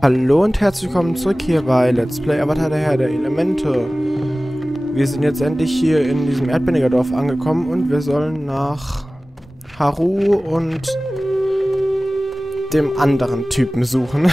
Hallo und herzlich willkommen zurück hier bei Let's Play Avatar der Herr der Elemente. Wir sind jetzt endlich hier in diesem Erdbändigerdorf angekommen und wir sollen nach Haru und dem anderen Typen suchen.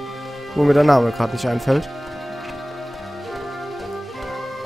Wo mir der Name gerade nicht einfällt.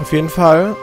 Auf jeden Fall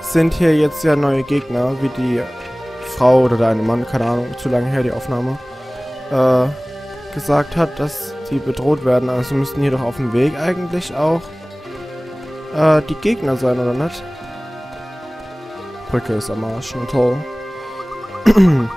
sind hier jetzt ja neue Gegner, wie die Frau oder der Mann, keine Ahnung, zu lange her die Aufnahme. Äh gesagt hat, dass die bedroht werden. Also müssten hier doch auf dem Weg eigentlich auch äh, die Gegner sein, oder nicht? Brücke ist am Arsch, nur toll.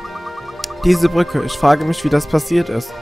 Diese Brücke, ich frage mich, wie das passiert ist.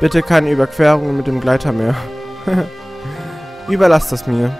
Bitte keine Überquerungen mit dem Gleiter mehr. Überlass das mir.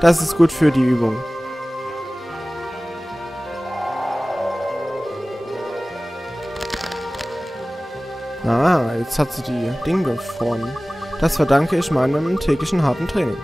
Das ist gut für die Übung. Ah, jetzt hat sie die Dinge gefroren. Das verdanke ich meinem täglichen harten Training.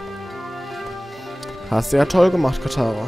Hast du ja toll gemacht, Katara.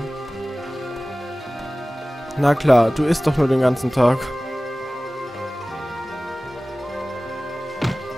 Na klar, du isst doch nur den ganzen Tag.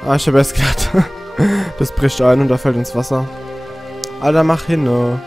Ah, ich hab erst gedacht, das bricht ein und da fällt ins Wasser. Alter, mach hin, ne?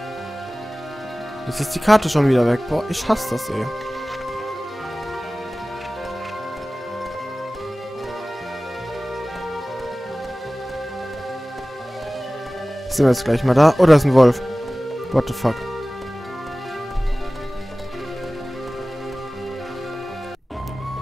Jetzt ist die Karte schon wieder weg. Boah, ich hasse das, ey. Sind wir jetzt gleich mal da? Oh, da ist ein Wolf. What the fuck?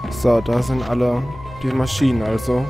So, da sind alle die Maschinen also.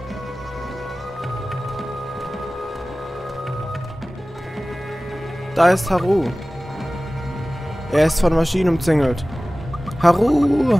Da ist Haru. Er ist von Maschinen umzingelt. Haru!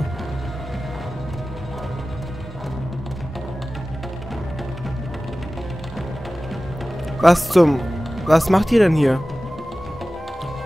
Was zum... Was macht ihr denn hier?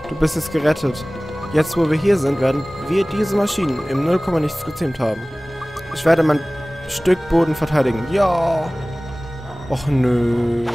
Du bist jetzt gerettet. Jetzt, wo wir hier sind, werden wir diese Maschinen im 0, nichts gezähmt haben. Ich werde mein Stück Boden verteidigen. Ja. Och nö.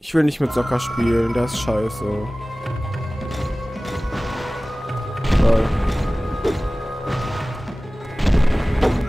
Ich will nicht mit Socker spielen. Das ist scheiße. Toll.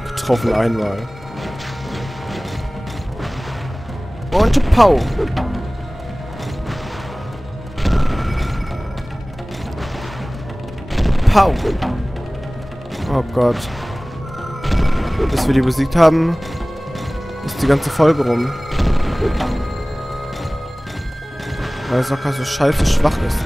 Getroffen einmal. Und Pau. Pau. Oh Gott. Bis wir die besiegt haben, ist die ganze Folge rum. Weil Sokka so scheiße schwach ist.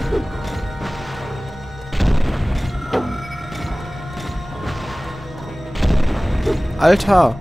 Alter!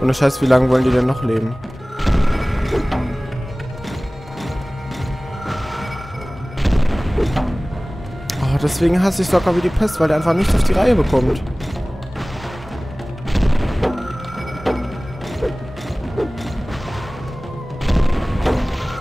Und Scheiß, wie lange wollen die denn noch leben? Deswegen hasse ich Soccer wie die Pest, weil der einfach nichts auf die Reihe bekommt.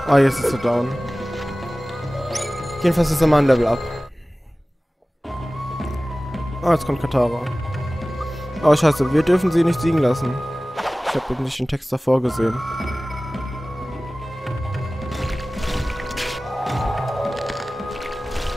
Ah, jetzt ist er down. Jedenfalls ist er mal ein Level up. Ah, jetzt kommt Katara. Oh, scheiße, wir dürfen sie nicht siegen lassen. Ich habe nicht den Text davor gesehen.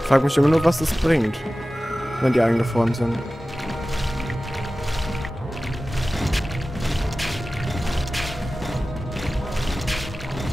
Frage mich immer nur, was es bringt, wenn die eingefroren sind.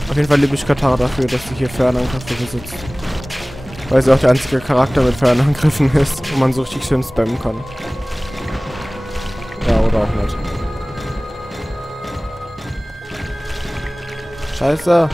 Auf jeden Fall liebe ich Katara dafür, dass sie hier Fernangriffe besitzt. Weil sie auch der einzige Charakter mit Fernangriffen ist und man so richtig schön spammen kann. Ja, oder auch nicht. Scheiße.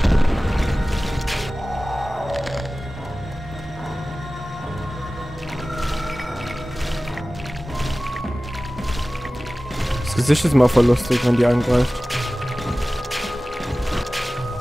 Gesicht ist mal voll lustig, wenn die angreift.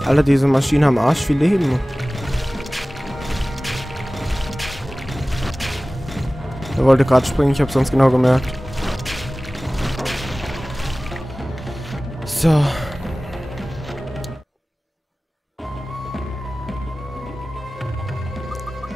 Alle diese Maschinen haben arsch viel Leben. Er wollte gerade springen, ich habe sonst genau gemerkt. So.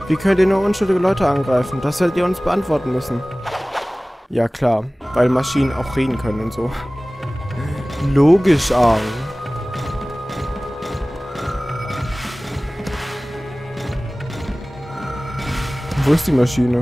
Wie könnt ihr nur unschuldige Leute angreifen? Das werdet ihr uns beantworten müssen. Ja, klar. Weil Maschinen auch reden können und so. Logisch, Arm. Wo ist die Maschine?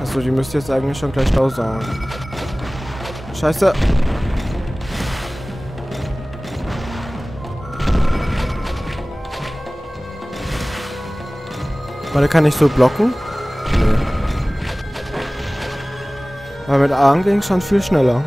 Achso, die müsste jetzt eigentlich schon gleich da sein. Scheiße. Warte, kann ich so blocken? Nee. Aber mit A ging schon viel schneller.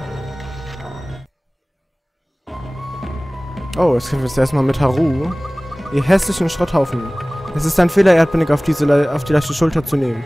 Oh, jetzt kämpfen wir jetzt erstmal mit Haru. Ihr hässlichen Schrotthaufen. Es ist ein Fehler, Erdbenig auf, diese, auf die leichte Schulter zu nehmen.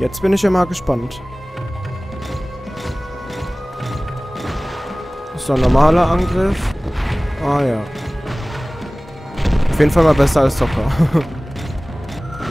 Jetzt bin ich ja mal gespannt. Ist so ein normaler Angriff. Ah ja. Auf jeden Fall mal besser als Soccer.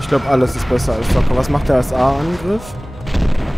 ich glaube, alles ist besser als Soccer. Was macht der als A-Angriff?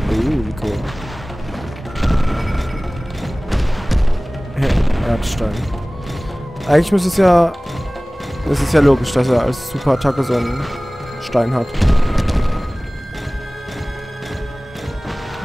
Uh, wie cool. Erdstein. Eigentlich müsste es ja... Es ist ja logisch, dass er als Superattacke so einen Stein hat.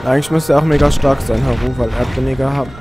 Eigentlich müsste er auch mega stark sein, Haru, weil Erdbändiger haben,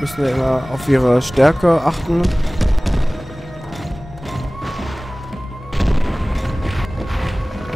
müssen ja immer auf ihre Stärke achten.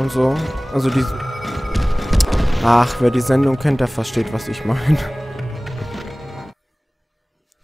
Und so. Also die... Ach, wer die Sendung kennt, der versteht, was ich meine.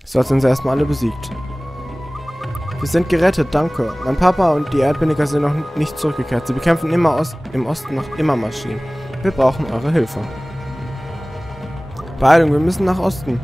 So, sind sie erstmal alle besiegt. Wir sind gerettet, danke. Mein Papa und die Erdbändiger sind noch nicht zurückgekehrt. Sie bekämpfen immer Ost im Osten noch immer Maschinen. Wir brauchen eure Hilfe. Beeilung, wir müssen nach Osten.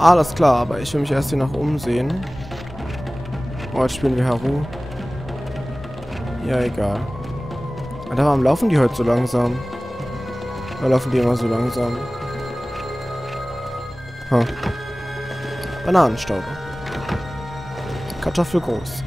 Alles klar, aber ich will mich erst hier noch umsehen. Oh, jetzt spielen wir Haru. Ja, egal. Aber warum laufen die heute so langsam? Warum laufen die immer so langsam? Huh. Bananenstaube. Kartoffel groß.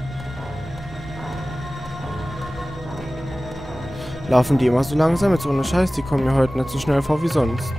Laufen die immer so langsam? Jetzt ohne Scheiß, die kommen mir heute nicht so schnell vor wie sonst.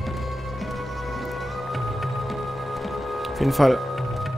Auf jeden Fall.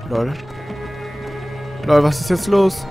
Lol. Lol, was ist jetzt los?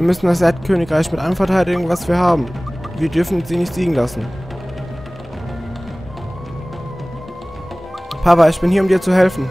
Wir müssen das Erdkönigreich mit allem verteidigen, was wir haben. Wir dürfen sie nicht siegen lassen. Papa, ich bin hier, um dir zu helfen.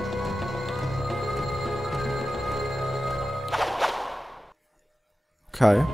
Okay.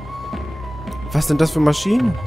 Was sind das für Maschinen?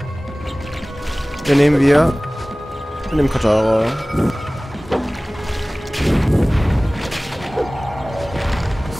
Wir nehmen wir. Wir nehmen Katara.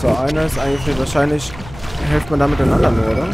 So, einer ist eigentlich wahrscheinlich. Hilft man damit den anderen, oder?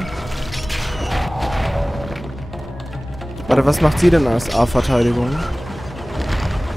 Warte, was macht sie denn als A-Verteidigung?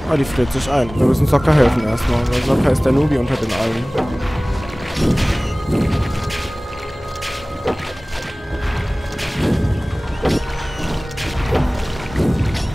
Ah, die friert sich ein. Wir müssen Sokka helfen erstmal, weil Sokka ist der Nubi unter den allen.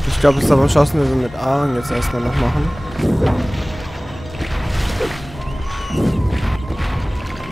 Ich glaube, es ist aber Chancen, wir mit A jetzt erstmal noch machen.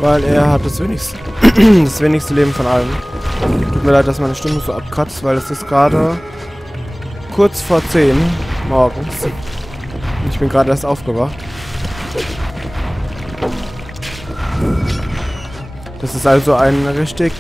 Weil er hat das wenigste, das wenigste Leben von allen. Tut mir leid, dass meine Stimme so abkratzt, weil es ist gerade kurz vor 10 morgens. Ich bin gerade erst aufgewacht. Das ist also ein richtig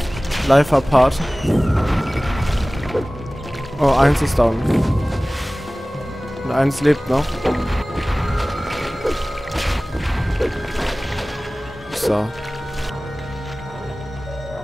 live Part. Oh, eins ist down. Und eins lebt noch. So.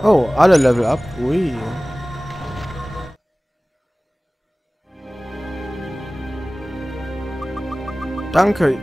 Oh, alle Level up. Ui. Danke.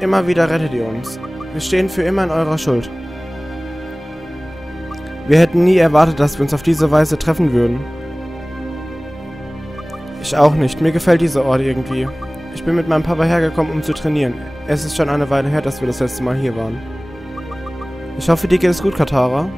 Immer wieder rettet ihr uns. Wir stehen für immer in eurer Schuld. Wir hätten nie erwartet, dass wir uns auf diese Weise treffen würden. Ich auch nicht. Mir gefällt dieser Ort irgendwie. Ich bin mit meinem Papa hergekommen, um zu trainieren. Es ist schon eine Weile her, dass wir das letzte Mal hier waren. Ich hoffe, dir geht es gut, Katara.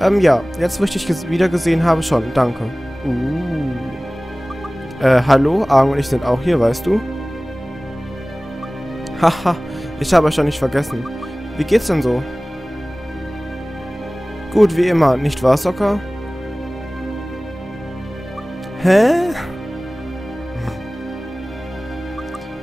Ähm, ja. Jetzt, wo ich dich wieder gesehen habe, schon. Danke. Uh. Äh, hallo? Arm und ich sind auch hier, weißt du? Haha, ich habe euch doch nicht vergessen. Wie geht's denn so? Gut, wie immer, nicht wahr, Socker? Hä?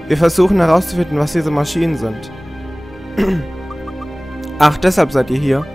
Wir versuchen herauszufinden, was diese Maschinen sind. Ach, deshalb seid ihr hier.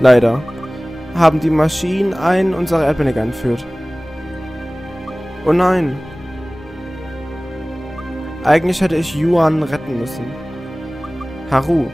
Leider. Haben die Maschinen einen unserer Erdbändiger entführt. Oh nein. Eigentlich hätte ich Yuan retten müssen. Haru.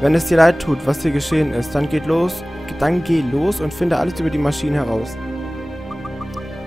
Wenn es dir leid tut, was dir geschehen ist, dann geht los, dann geh los und finde alles über die Maschinen heraus.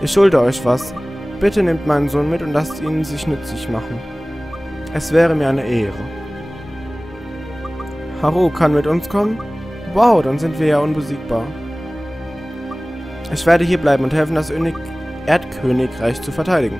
Ich schulde euch was. Bitte nehmt meinen Sohn mit und lasst ihn sich nützlich machen. Es wäre mir eine Ehre. Haru kann mit uns kommen? Wow, dann sind wir ja unbesiegbar. Ich werde hier bleiben und helfen, das Erdkönigreich zu verteidigen.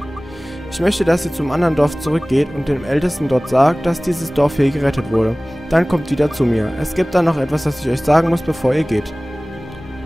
Ich möchte, dass ihr zum anderen Dorf zurückgeht und dem Ältesten dort sagt, dass dieses Dorf hier gerettet wurde. Dann kommt wieder zu mir. Es gibt dann noch etwas, das ich euch sagen muss, bevor ihr geht.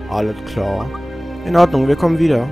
Alles klar. In Ordnung, wir kommen wieder.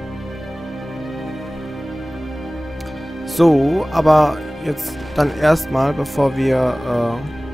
So, aber jetzt dann erstmal, bevor wir, äh...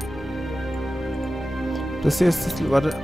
Das hier ist das... Warte.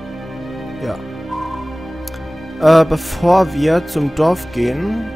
Ja. Äh, bevor wir zum Dorf gehen...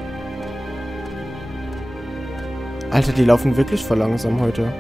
Alter, die laufen wirklich voll langsam heute.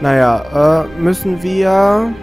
Naja, äh, müssen wir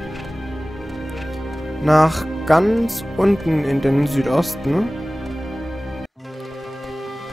nach ganz unten in den Südosten.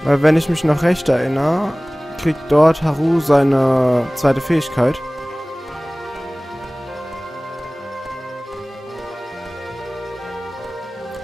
Weil wenn ich mich noch recht erinnere, kriegt dort Haru seine zweite Fähigkeit.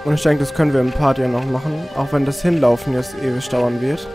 Und ich denke, das können wir im Part ja noch machen. Auch wenn das Hinlaufen jetzt ewig dauern wird.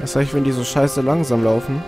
Was sag ich, wenn die so scheiße langsam laufen?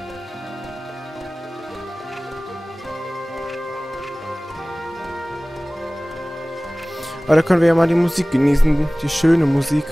Aber da können wir ja mal die Musik genießen. Die schöne Musik.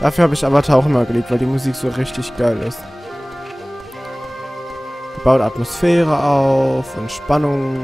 Dafür habe ich Avatar auch immer geliebt, weil die Musik so richtig geil ist. Baut Atmosphäre auf und Spannung.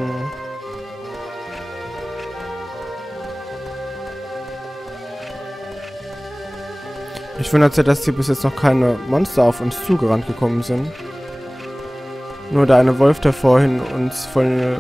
Ich wundere ja, dass hier bis jetzt noch keine Monster auf uns zugerannt gekommen sind. Nur der eine Wolf, der vorhin uns voll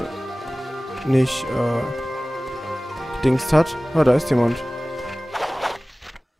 nicht äh, gedingst hat. Oh, da ist jemand.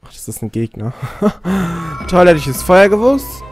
Ach, das ist ein Gegner. Toll, hätte ich es vorher gewusst.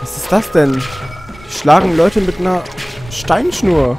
Was ist das denn? Die schlagen Leute mit einer Steinschnur.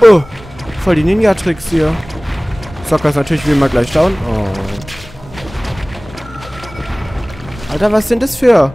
Oh, voll die Ninja-Tricks hier. Zocker ist natürlich wie immer gleich down. Oh. Alter, was sind das für?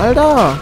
Alter!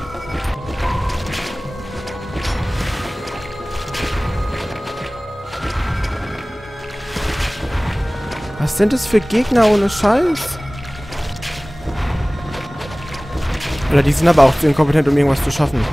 Was sind das für Gegner ohne Scheiß? Oder die sind aber auch zu inkompetent, um irgendwas zu schaffen.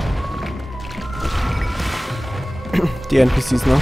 Die NPCs, ne?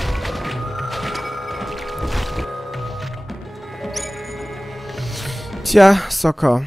Tja, Soccer.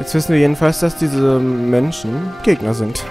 Jetzt wissen wir jedenfalls, dass diese Menschen Gegner sind.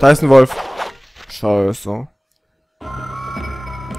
Da ist ein Wolf. Scheiße.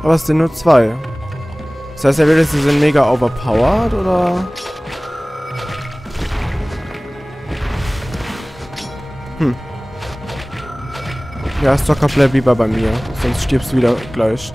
Aber es sind nur zwei. Das heißt, er will, sie sind mega overpowered, oder... Hm. Ja, Stocker, bleib lieber bei mir. Sonst stirbst du wieder gleich.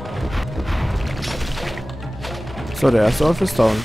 So, der erste Wolf ist down.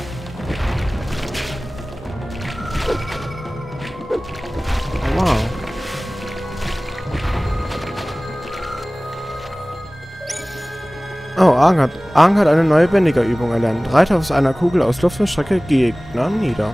Oh. Oh, Aang hat, Aang hat eine neue Bändiger-Übung erlernt. Reite aus einer Kugel aus Luft und strecke Gegner nieder.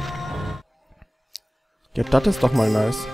Ja, das ist doch mal nice.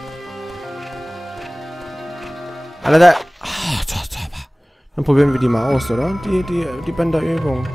Alter, ah, dann probieren wir die mal aus, oder? Die, die, die Bänderübung.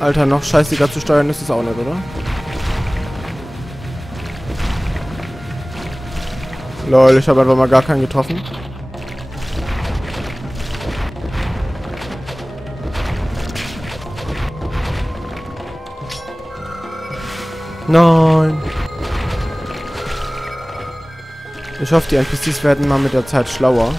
Alter, noch scheißiger zu steuern ist es auch nicht, oder? Lol, ich habe einfach mal gar keinen getroffen. Nein. Ich hoffe, die NPCs werden mal mit der Zeit schlauer.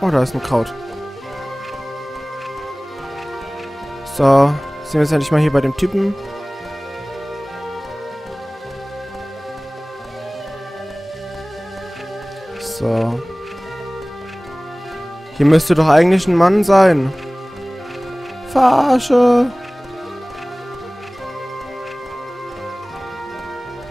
Oh, da ist ein Kraut. So, sind wir jetzt endlich mal hier bei dem Typen. So. Hier müsste doch eigentlich ein Mann sein. Verarsche.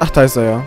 Ach, da ist er ja.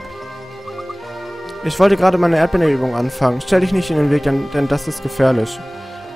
Ich wollte gerade meine Erdbeerübung anfangen. Stell dich nicht in den Weg, denn, denn das ist gefährlich.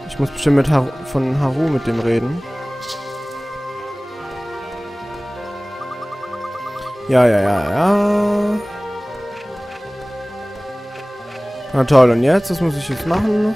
Ich muss bestimmt mit Haru, von Haru mit dem reden. Ja, ja, ja, ja. Na toll, und jetzt? Was muss ich jetzt machen?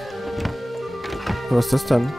Was ist das denn?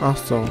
Ach so.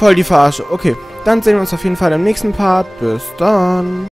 Voll die Verarsche. Okay, dann sehen wir uns auf jeden Fall im nächsten Part. Bis dann.